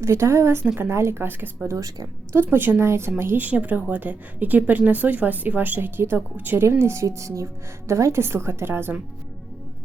Вітаю вас на каналі Казки з Подушки. Тут починаються магічні пригоди, які перенесуть вас і ваших діток у чарівний світ снів. Давайте слухати разом.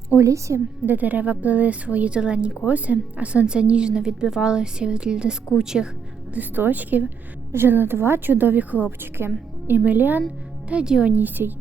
У лісі, де дерева плели свої зелені коси, а сонце ніжно відбивалося від лискучих листочків, жили два чудові хлопчики Емеліан та Діонісій.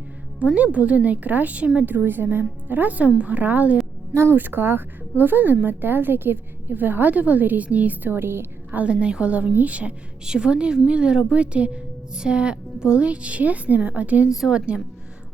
Вони були найкращими друзями, разом грали на лужках, ловили метеликів вигадували різні історії. Але найголовніше, що вони вміли робити це були чесними один з одним.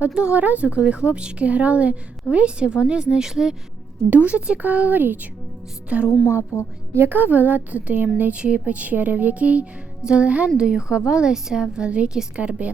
Одного разу, коли хлопчики грали в лісі, вони знайшли дуже цікаву річ стару мапу, яка вела до таємничої печери, в якій за легендою ховалися великі скарби.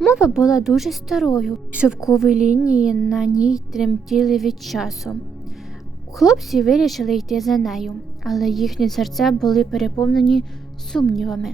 Мапа була дуже старою, шовкові лінії на ній тремтіли від часу. Хлопці вирішили йти за нею, але їхні серця були переповнені сумнівами.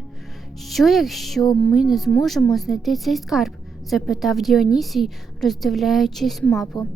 Що якщо ми не зможемо знайти цей скарб? запитав Діонісій, роздивляючись мапу.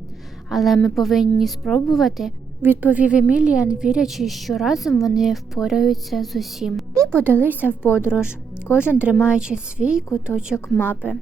Але ми повинні спробувати, відповів Еміліан, вірячи, що разом вони впораються з усім. І подалися в подорож, кожен тримаючи свій куточок мапи.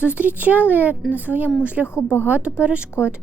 Зустрічали на своєму шляху багато перешкод,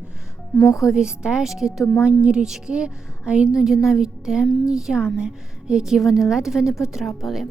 мохові стежки, туманні річки, а іноді навіть темні ями, в які вони ледве не потрапили.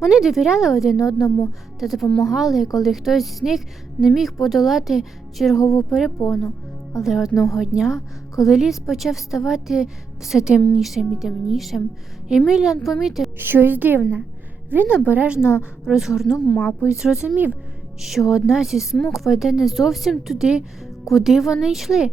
Вони довіряли один одному та допомагали, коли хтось з них не міг подолати чергову перепону. Але одного дня, коли ліс почав ставати все темнішим і темнішим, Еміліан помітив щось дивне. Він обережно розгорнув мапу і зрозумів, що одна зі смуг веде не зовсім туди, куди вони йшли.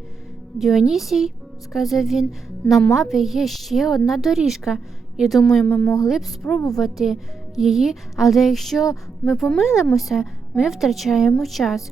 Діонісій, сказав він, на мапі є ще одна доріжка, і думаю, ми могли б спробувати її, але якщо ми помилимося, ми втрачаємо час.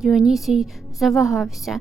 Діонісій завагався.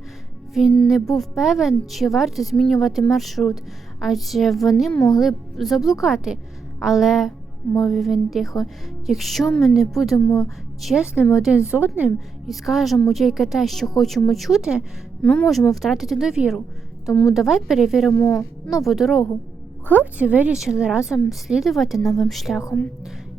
Він не був певен, чи варто змінювати маршрут, адже вони могли б заблукати. Але, мовив він тихо, якщо ми не будемо чесними один з одним і скажемо тільки те, що хочемо чути, ми можемо втратити довіру. Тому давай перевіримо нову дорогу. Хлопці вирішили разом слідувати новим шляхом,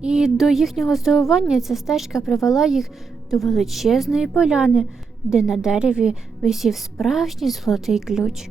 і до їхнього здивування ця стежка привела їх до величезної поляни, де на дереві висів справжній золотий ключ.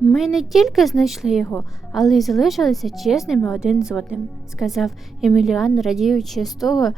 Ми не тільки знайшли його, але й залишилися чесними один з одним, сказав Еміліан, радіючи з того,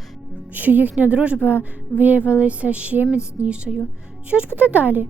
що їхня дружба виявилася ще міцнішою. Що ж буде далі?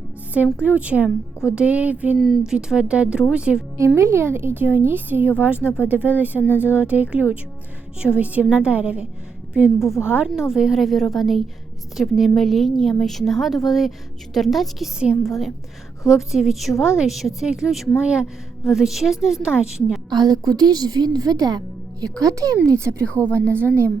Цим ключем, куди він відведе друзів, Еміліан і Діонісій уважно подивилися на золотий ключ, що висів на дереві. Він був гарно вигравірований з дрібними лініями, що нагадували чотирнацькі символи. Хлопці відчували, що цей ключ має величезне значення, але куди ж він веде? Яка таємниця прихована за ним?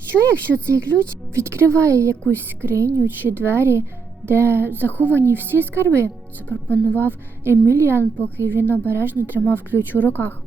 Що якщо цей ключ відкриває якусь скриню чи двері, де заховані всі скарби? запропонував Еміліан, поки він обережно тримав ключ у руках.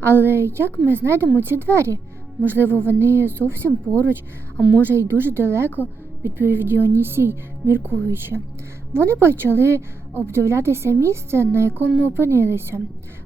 Але як ми знайдемо ці двері? Можливо, вони зовсім поруч, а може й дуже далеко, відповів Діонісій, міркуючи. Вони почали обдивлятися місце, на якому опинилися.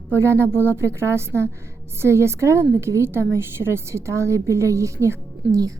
Поляна була прекрасна, з яскравими квітами, що розцвітали біля їхніх ніг.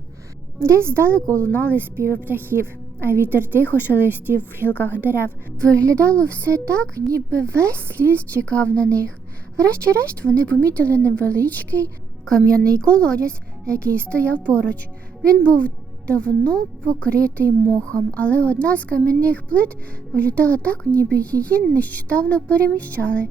Десь здалеку лунали співи птахів, а вітер тихо шелестів в гілках дерев. Виглядало все так, ніби весь ліс чекав на них. Врешті-решт вони помітили невеличкий кам'яний колодязь, який стояв поруч. Він був давно покритий мохом, але одна з кам'яних плит виглядала так, ніби її нещодавно переміщали.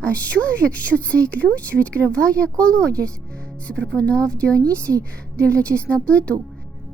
А що, якщо цей ключ відкриває колодязь? запропонував Діонісій, дивлячись на плиту.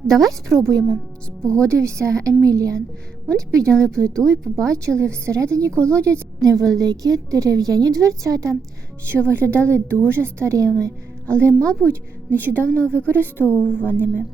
Давай спробуємо, спогодився Еміліан. Вони підняли плиту і побачили всередині колодязь невеликі дерев'яні дверцята, що виглядали дуже старими, але, мабуть, нещодавно використовуваними.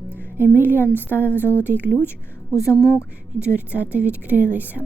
Еміліан вставив золотий ключ у замок, і дверцята відкрилися.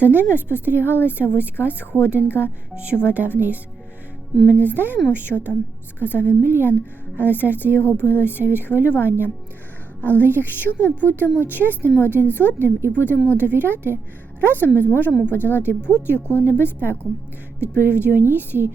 За ними спостерігалася вузька сходинка, що веде вниз. Ми не знаємо, що там, сказав Еміліан, але серце його билося від хвилювання. Але якщо ми будемо чесними один з одним і будемо довіряти, разом ми зможемо подолати будь-яку небезпеку, відповів Діонісій,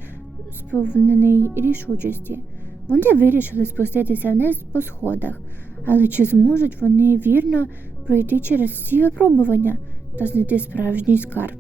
сповнений рішучості. Вони вирішили спуститися вниз по сходах, але чи зможуть вони вірно пройти через всі випробування та знайти справжній скарб?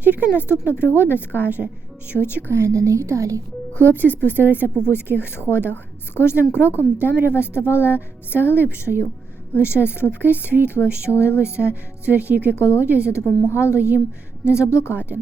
Тільки наступна пригода скаже, що чекає на них далі. Хлопці спустилися по вузьких сходах. З кожним кроком темрява ставала все глибшою. Лише слабке світло, що лилося з верхівки колодязя, допомагало їм не заблукати.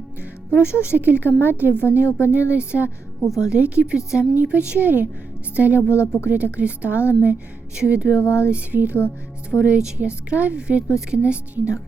Пройшовши кілька метрів, вони опинилися у великій підземній печері. Стеля була покрита кристалами, що відбивали світло, створюючи яскраві відблиски на стінах.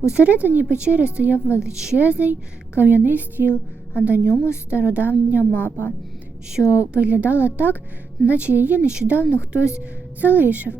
Усередині печери стояв величезний кам'яний стіл, а на ньому стародавня мапа, що виглядала так, наче її нещодавно хтось залишив.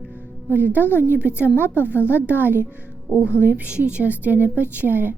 Виглядало, ніби ця мапа вела далі, у глибші частини печери.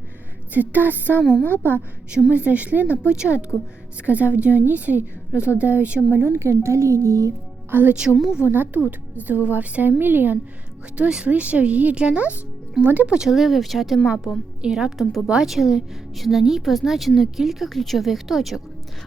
Це та сама мапа, що ми знайшли на початку, сказав Діонісій, розглядаючи малюнки та лінії. Але чому вона тут? здивувався Еміліан. Хтось лишив її для нас? Вони почали вивчати мапу і раптом побачили, що на ній позначено кілька ключових точок.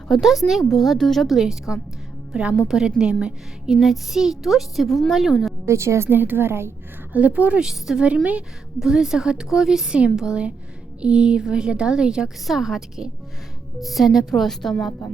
Одна з них була дуже близько, прямо перед ними, і на цій точці був малюнок величезних дверей. Але поруч з дверьми були загадкові символи і виглядали як загадки. Це не просто мапа,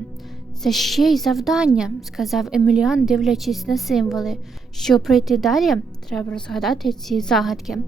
це ще й завдання, сказав Еміліан, дивлячись на символи. Щоб пройти далі, треба розгадати ці загадки.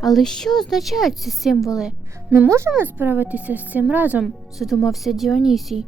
Але що означають ці символи? Ми можемо справитися з цим разом, задумався Діонісій.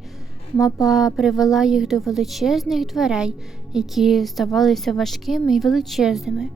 Мапа привела їх до величезних дверей, які здавалися важкими і величезними.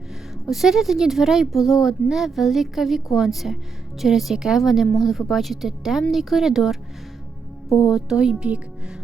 Усередині дверей було одне велике віконце, через яке вони могли побачити темний коридор по той бік.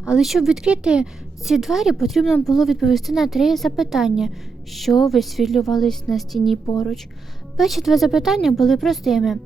Але щоб відкрити ці двері, потрібно було відповісти на три запитання, що висвітлювались на стіні поруч. Перші два запитання були простими.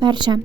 Перше,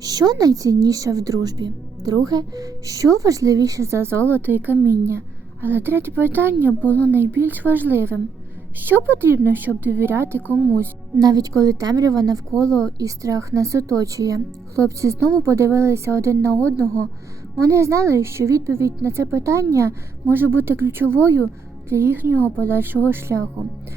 що найцінніше в дружбі? Друге, що важливіше за золото і каміння? Але третє питання було найбільш важливим. Що потрібно, щоб довіряти комусь, навіть коли темрява навколо і страх нас оточує? Хлопці знову подивилися один на одного. Вони знали, що відповідь на це питання може бути ключовою для їхнього подальшого шляху.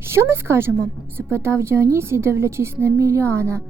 Що ми скажемо? запитав Діонісій, дивлячись на Міліана.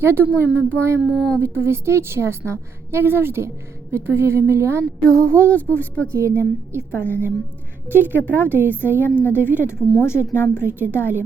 Я думаю, ми маємо відповісти чесно, як завжди, відповів Еміліан. Його голос був спокійним і впевненим. Тільки правда і взаємна довіра допоможуть нам пройти далі.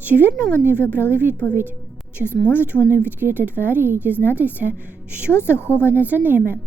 Чи вірно вони вибрали відповідь? Чи зможуть вони відкрити двері і дізнатися, що заховане за ними?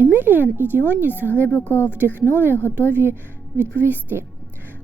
Еміліан і Діоніс глибоко вдихнули, готові відповісти.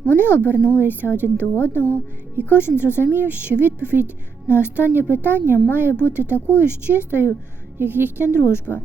Вони обернулися один до одного, і кожен зрозумів, що відповідь на останнє питання має бути такою ж чистою, як їхня дружба.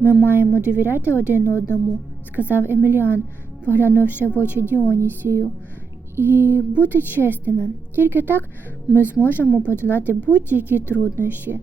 Ми маємо довіряти один одному, сказав Еміліан, поглянувши в очі Діонісію, і бути чесними. Тільки так ми зможемо подолати будь-які труднощі.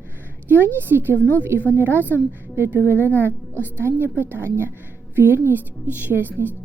Діонісій кивнув, і вони разом відповіли на останнє питання вірність і чесність.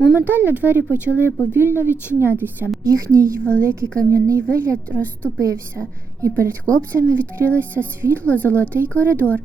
Моментально двері почали повільно відчинятися. Їхній великий кам'яний вигляд розступився, і перед хлопцями відкрилося світло золотий коридор.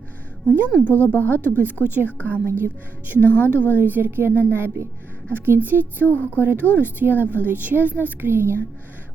У ньому було багато блискучих каменів, що нагадували зірки на небі. А в кінці цього коридору стояла величезна скриня.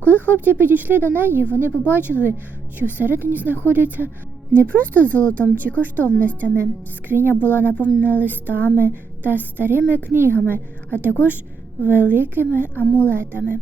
Коли хлопці підійшли до неї, вони побачили, що всередині знаходиться не просто золотом чи коштовностями. Скриня була наповнена листами та старими книгами, а також великими амулетами.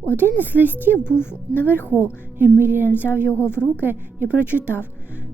Один із листів був наверху, Еміліан взяв його в руки і прочитав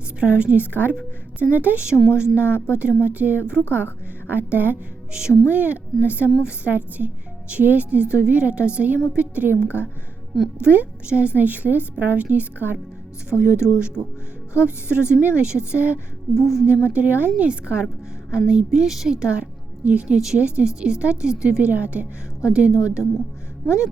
Справжній скарб це не те, що можна потримати в руках, а те, що ми несемо в серці, чесність, довіра та взаємопідтримка. Ви вже знайшли справжній скарб, свою дружбу. Хлопці зрозуміли, що це був не матеріальний скарб, а найбільший дар, їхня чесність і здатність довіряти один одному. Вони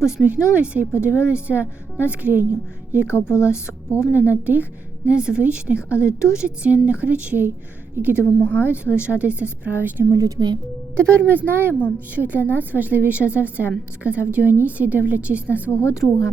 посміхнулися і подивилися на скриню, яка була сповнена тих незвичних, але дуже цінних речей, які допомагають залишатися справжніми людьми. Тепер ми знаємо, що для нас важливіше за все, сказав Діонісій, дивлячись на свого друга.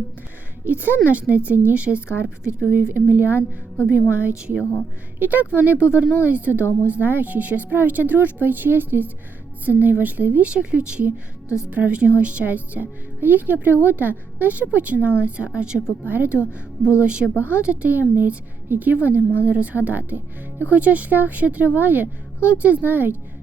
І це наш найцінніший скарб, відповів Еміліан, обіймаючи його. І так вони повернулись додому, знаючи, що справжня дружба і чесність це найважливіші ключі до справжнього щастя, а їхня пригода лише починалася, адже попереду було ще багато таємниць, які вони мали розгадати. І хоча шлях ще триває, хлопці знають,